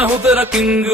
मैं हूँ तेरा किंग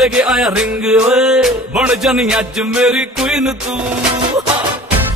लेके आया रिंग बन जानी अज मेरी क्वीन तू।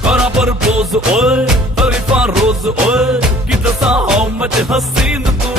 करा पर पोज ओए, हरीफा रोज, ओए। कि दसा हाउ मच हसीन तू।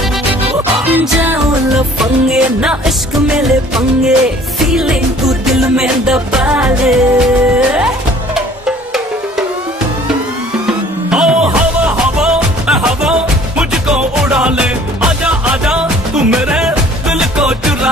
जाओ लफंगे, ना इश्क मेले पंगे। फीलिंग तू दिल में दबा ले।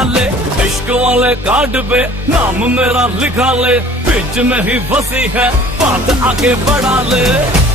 ले इश्क वाले कार्ड पे नाम मेरा लिखा ले बीच में ही फंसी है बात आगे बढ़ा ले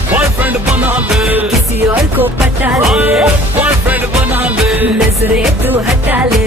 बॉयफ्रेंड बना ले। किसी और को पटा ले। बॉयफ्रेंड बना ले। नजरे तू हटा ले।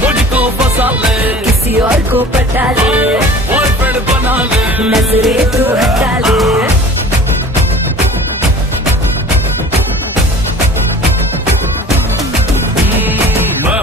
मुझको फंसा ले। किसी और को पटा ले। बॉयफ्रेंड बना ले। नजरे तू हटा ले।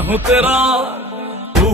हूँ तेरा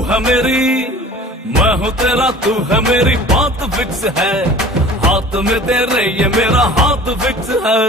है मेरी, मैं हूँ तेरा, तू है मेरी बात फिक्स है। हाथ में तेरे ये मेरा हाथ फिक्स है।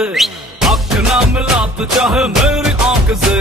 आँख ना मिला तो चाहे मेरी आँख से।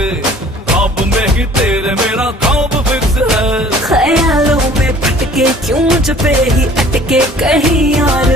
ख्वाब में ही तेरे, मेरा ख्वाब फिक्स है। ख्यालों में पटके क्यों पे ही अटके, कहीं और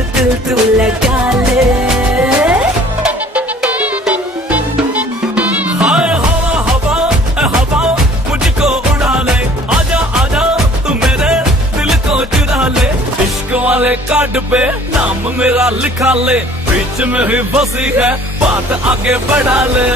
वाले कार्ड पे नाम मेरा लिखा ले। बीच में ही बसी है बात आगे बढ़ा ले।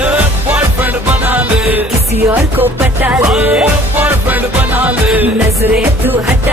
बॉयफ्रेंड बना ले। किसी और को पटा ले। बॉयफ्रेंड बना ले। नजरे तू हटा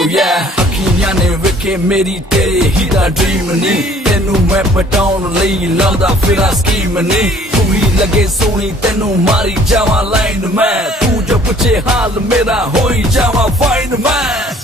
yeah ਅੱਖੀਆਂ ਨੇ ਵੇਖੇ ਮੇਰੀ ਤੇਰੇ ਹੀ ਦਾ ਡ੍ਰੀਮ ਨਹੀਂ ਤੈਨੂੰ ਮੈਂ ਪਟਾਉਣ ਲਈ ਲਾਉਂਦਾ ਫਿਰਾਂ ਸਕੀਮ ਨਹੀਂ ਤੂੰ ਹੀ ਲੱਗੇ ਸੋਹਣੀ ਤੈਨੂੰ ਮਾਰੀ ਜਾਵਾਂ ਲਾਈਨ ਮੈਂ ਤੂੰ ਜੋ ਪੁੱਛੇ ਹਾਲ ਮੇਰਾ ਹੋਈ ਜਾਵਾਂ ਫਾਈਨ ਮੈਂ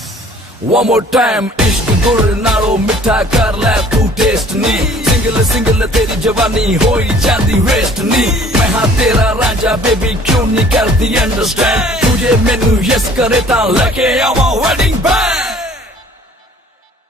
One more time ਇਸ਼ਕ ਗੁਰ ਨਾਲੋਂ ਮਿੱਠਾ ਕਰ ਲੈ ਤੂੰ ਟੇਸਟ ਨਹੀਂ सिंगल सिंगल तेरी जवानी हो जाती वेस्ट नी। मैं हाँ तेरा राजा बेबी क्यों नहीं करती अंडरस्टैंड तुझे मेनू यस करे ता लेके आवा वेडिंग बैंड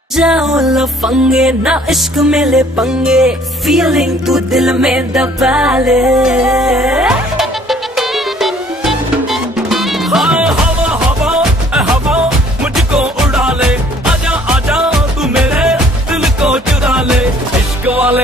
जाओ लफंगे, ना इश्क मिले पंगे फीलिंग तू दिल में दबा ले।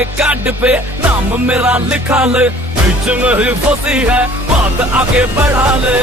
इश्क कार्ड पे नाम मेरा लिखा ले। बीच में ही फंसी है बात आगे बढ़ा ले।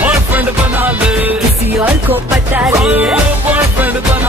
बॉयफ्रेंड बना ले। किसी और को पता ले बॉयफ्रेंड बना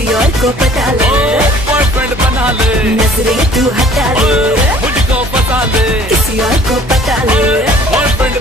किसी और को पता ले। बॉयफ्रेंड बना ले। नजरे तू हटा ले। मुझको पता ले। किसी और को पता ले। बॉयफ्रेंड